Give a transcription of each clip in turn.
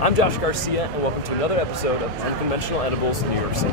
I'm Josh Garcia, and welcome to another episode of Unconventional Edibles in New York City.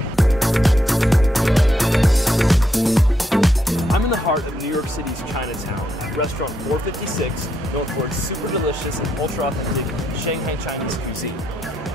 I'm in the heart of New York City's Chinatown, restaurant 456, known for its super delicious and ultra authentic Shanghai Chinese cuisine.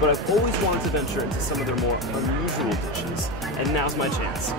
But I've always wanted to venture into some of their more unusual dishes, and now's my chance.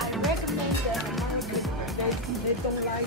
I recommend that Americans, they, they don't like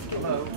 it.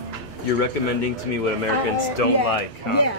You're recommending to me what Americans Uh, don't yeah, like, huh? Yeah,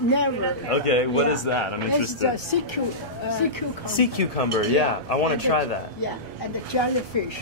never. Okay, what What is is that? I'm It's interested. the sea, cu- sea cucumber. Sea cucumber, yeah. I want And to the- try that. Yeah, and the jellyfish.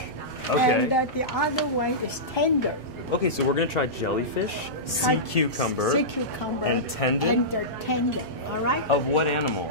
Okay. And uh, the other one is tender. Okay, so we're gonna try jellyfish, sea cucumber, Sea cucumber. and tendon? And the tendon, all right? of what animal?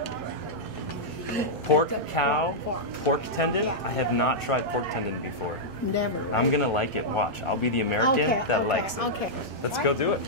Pork, cow, pork. tendon? I have not tried pork tendon before. Never. I'm gonna like it. Watch, I'll be the American Okay, that okay, likes it. okay. Let's go do it.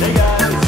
Hey guys!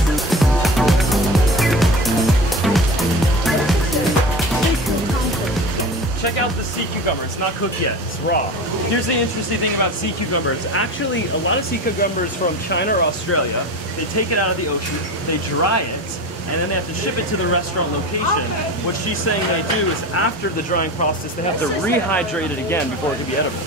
Check out the sea cucumber. It's not cooked yet. It's raw. Here's the interesting thing about sea cucumbers. Actually, a lot of sea cucumbers from China or Australia, they take it out of the ocean, they dry it, and then they have to ship it to the restaurant location. What she's saying they do is after the drying process, they have to rehydrate it again before it can be edible.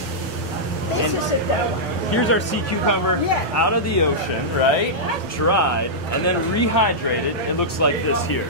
This is a devil. Here's our sea cucumber out of the ocean, right? Dried, and then rehydrated. It looks like this here.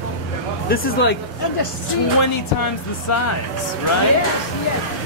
This is like And the sea. 20 times the size, right? Yes.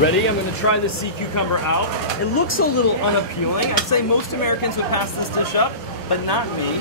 Ready? I'm gonna try the sea cucumber out. It looks a little unappealing. I'd say most Americans would pass this dish up, but not me.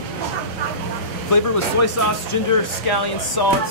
Flavored with soy sauce, ginger, scallion, salt.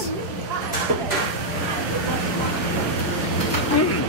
Mm.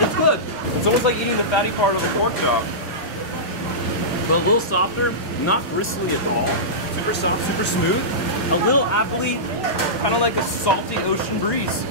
It's good. It's almost like eating the fatty part of a pork chop. But a little softer, not bristly at all. Super soft, super smooth. A little appley, kind of like a salty ocean breeze.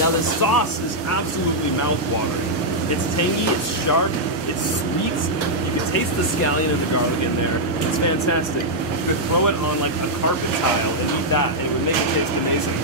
Now the sauce is absolutely mouth-watering. It's tangy, it's sharp, it's sweet. You can taste the scallion and the garlic in there. It's fantastic. You could throw it on like a carpet tile and eat that, and it would make it taste amazing.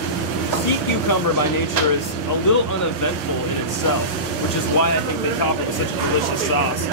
Sea cucumber by nature is a little uneventful in itself, which is why I think they top it with such a delicious sauce.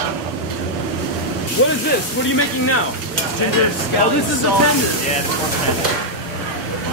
What is this? What are you making now? Ginger, scallion, Oh, this is the sauce. tendon. Yeah, the pork tendon.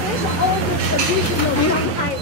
These are all the traditional Shanghai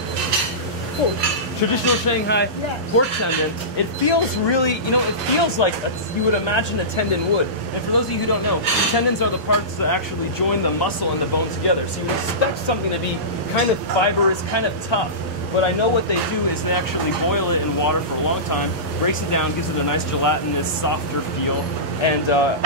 food. Traditional Shanghai pork tendon. It feels really, you know, it feels like a, you would imagine a tendon would. And for those of you who don't know, the tendons are the parts that actually join the muscle and the bone together. So you expect something to be kind of fibrous, kind of tough. But I know what they do is they actually boil it in water for a long time, breaks it down, gives it a nice gelatinous, softer feel, and uh,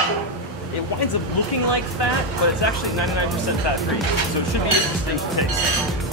it winds up looking like fat, but it's actually 99% fat free. So it should be interesting to taste.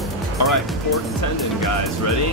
All right, pork tendon, guys. Ready?